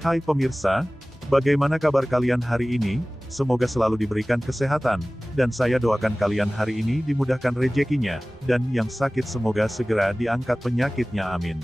Hai pemirsa, bagaimana kabar kalian hari ini? Semoga selalu diberikan kesehatan, dan saya doakan kalian hari ini dimudahkan rezekinya, dan yang sakit semoga segera diangkat penyakitnya amin.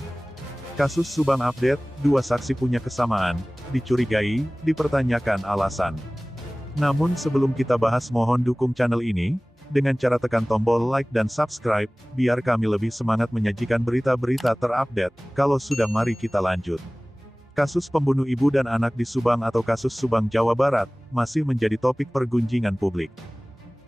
Kasus Subang Update, dua saksi punya kesamaan, dicurigai, dipertanyakan alasan. Namun sebelum kita bahas mohon dukung channel ini, dengan cara tekan tombol like dan subscribe, biar kami lebih semangat menyajikan berita-berita terupdate. Kalau sudah mari kita lanjut. Kasus pembunuh ibu dan anak di Subang atau kasus Subang Jawa Barat, masih menjadi topik pergunjingan publik.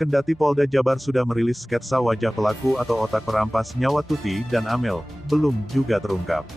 Kendati Polda Jabar sudah merilis sketsa wajah pelaku atau otak perampas nyawa Tuti dan Amel, belum juga terungkap.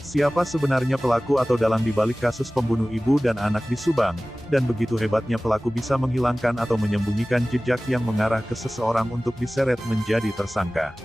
Siapa sebenarnya pelaku atau dalang dibalik kasus pembunuh ibu dan anak di Subang, dan begitu hebatnya pelaku bisa menghilangkan atau menyembunyikan jejak yang mengarah ke seseorang untuk diseret menjadi tersangka.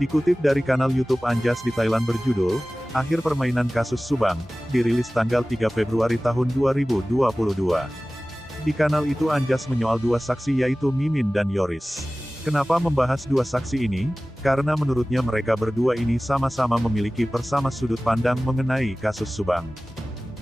Dikutip dari kanal YouTube Anjas di Thailand berjudul, Akhir Permainan Kasus Subang, dirilis tanggal 3 Februari tahun 2022. Di kanal itu Anjas menyoal dua saksi yaitu Mimin dan Yoris. Kenapa membahas dua saksi ini? Karena menurutnya mereka berdua ini sama-sama memiliki persama sudut pandang mengenai kasus Subang.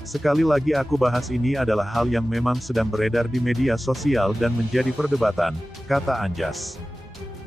Sekali lagi aku bahas ini adalah hal yang memang sedang beredar di media sosial dan menjadi perdebatan, kata Anjas.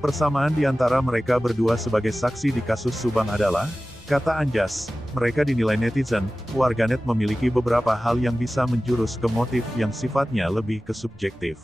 Persamaan di antara mereka berdua sebagai saksi di kasus Subang adalah, kata Anjas, mereka dinilai netizen, warganet memiliki beberapa hal yang bisa menjurus ke motif yang sifatnya lebih ke subjektif.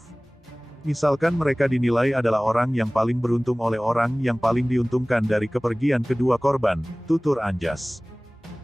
Misalkan mereka dinilai adalah orang yang paling beruntung oleh orang yang paling diuntungkan dari kepergian kedua korban, tutur Anjas.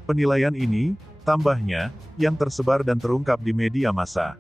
Penilaian ini, tambahnya, yang tersebar dan terungkap di media massa.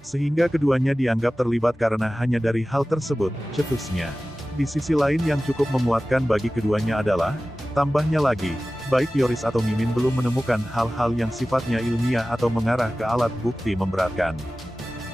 Sehingga keduanya dianggap terlibat karena hanya dari hal tersebut, cetusnya. Di sisi lain yang cukup memuatkan bagi keduanya adalah, tambahnya lagi, baik Yoris atau Mimin belum menemukan hal-hal yang sifatnya ilmiah atau mengarah ke alat bukti memberatkan.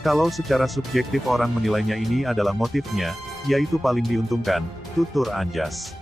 Kalau secara subjektif orang menilainya ini adalah motifnya, yaitu paling diuntungkan, tutur Anjas.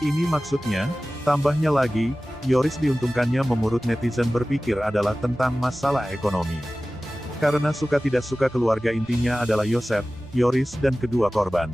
Ini maksudnya, tambahnya lagi, Yoris diuntungkannya memurut netizen berpikir adalah tentang masalah ekonomi. Karena suka tidak suka keluarga intinya adalah Yosef, Yoris dan kedua korban.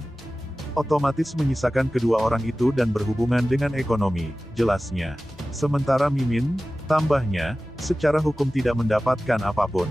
Otomatis menyisakan kedua orang itu dan berhubungan dengan ekonomi, jelasnya. Sementara Mimin, tambahnya, secara hukum tidak mendapatkan apa pun.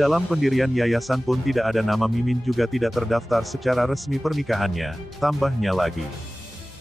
Dalam pendirian yayasan pun tidak ada nama Mimin juga tidak terdaftar secara resmi pernikahannya, tambahnya lagi.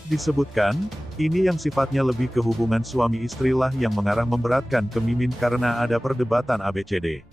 Disebutkan, ini yang sifatnya lebih ke hubungan suami istrilah yang mengarah memberatkan ke Mimin karena ada perdebatan ABCD.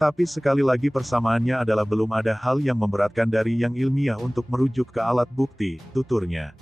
Tapi sekali lagi persamaannya adalah belum ada hal yang memberatkan dari yang ilmiah untuk merujuk ke alat bukti, tuturnya.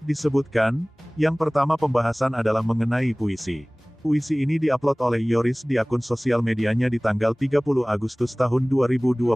Disebutkan, yang pertama pembahasan adalah mengenai puisi. Puisi ini diupload oleh Yoris di akun sosial medianya di tanggal 30 Agustus tahun 2021,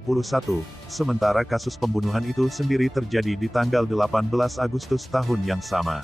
sementara kasus pembunuhan itu sendiri terjadi di tanggal 18 Agustus tahun yang sama.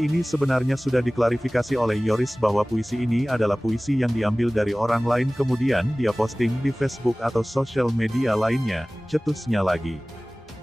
Ini sebenarnya sudah diklarifikasi oleh Yoris bahwa puisi ini adalah puisi yang diambil dari orang lain kemudian dia posting di Facebook atau sosial media lainnya, cetusnya lagi.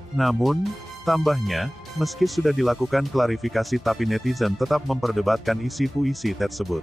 Namun, tambahnya, meski sudah dilakukan klarifikasi tapi netizen tetap memperdebatkan isi puisi tersebut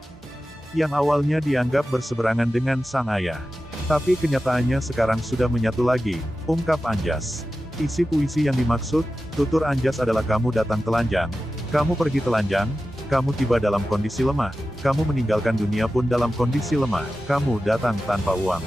yang awalnya dianggap berseberangan dengan sang ayah. Tapi kenyataannya sekarang sudah menyatu lagi, ungkap Anjas. Isi puisi yang dimaksud, tutur Anjas adalah kamu datang telanjang, kamu pergi telanjang, kamu tiba dalam kondisi lemah, kamu meninggalkan dunia pun dalam kondisi lemah, kamu datang tanpa uang.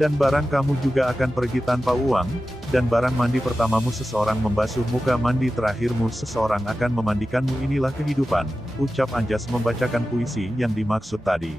Dan barang kamu juga akan pergi tanpa uang, dan barang mandi pertamamu seseorang membasuh muka mandi terakhirmu seseorang akan memandikanmu inilah kehidupan, ucap Anjas membacakan puisi yang dimaksud tadi.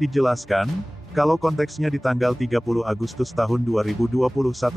Dijelaskan, kalau konteksnya di tanggal 30 Agustus tahun 2021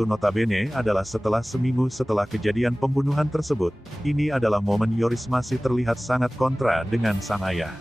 notabene adalah setelah seminggu setelah kejadian pembunuhan tersebut, ini adalah momen Yoris masih terlihat sangat kontra dengan sang ayah.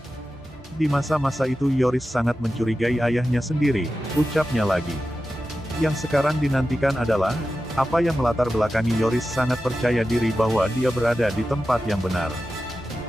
Di masa-masa itu Yoris sangat mencurigai ayahnya sendiri, ucapnya lagi. Yang sekarang dinantikan adalah, apa yang melatar belakangi Yoris sangat percaya diri bahwa dia berada di tempat yang benar.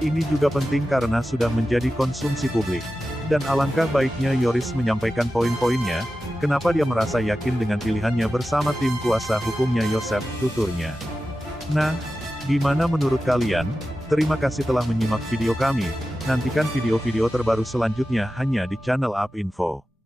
Ini juga penting karena sudah menjadi konsumsi publik. Dan alangkah baiknya Yoris menyampaikan poin-poinnya, kenapa dia merasa yakin dengan pilihannya bersama tim kuasa hukumnya Yosef, tuturnya. Nah, gimana menurut kalian? Terima kasih telah menyimak video kami, nantikan video-video terbaru selanjutnya hanya di channel Up Info.